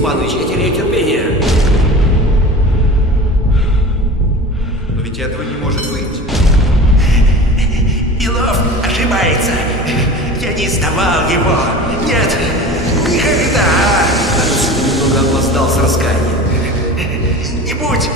Степанович, я теряю терпение. Но ведь этого не может быть. Белов ошибается. Я не сдавал его. Нет, никогда. Немного опоздал с раскаянием. Не будь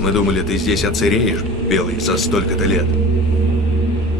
Мы думали, ты здесь оцереешь, Белый, за столько-то лет.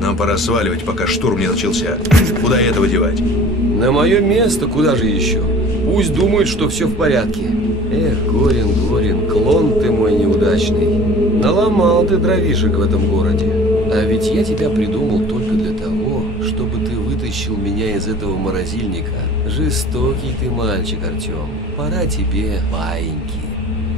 Нам пора сваливать, пока штурм не начался. Куда этого девать? На мое место куда же еще? Пусть думают, что все в порядке. Эх, Горин, Горин, клон ты мой неудачный. Наломал ты дровишек в этом городе. А ведь я тебя придумал только для того, чтобы ты вытащил меня из этого морозильника. Жестокий ты мальчик, Артем. Пора тебе баиньки.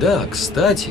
Да, кстати,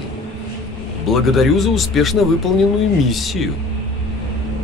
благодарю за успешно выполненную миссию.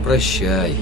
Прощай,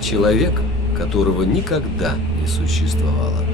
человек, которого никогда не существовало.